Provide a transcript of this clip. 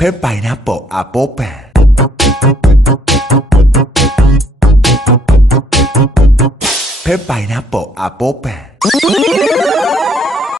uh pineapple apple pen pen pineapple apple pen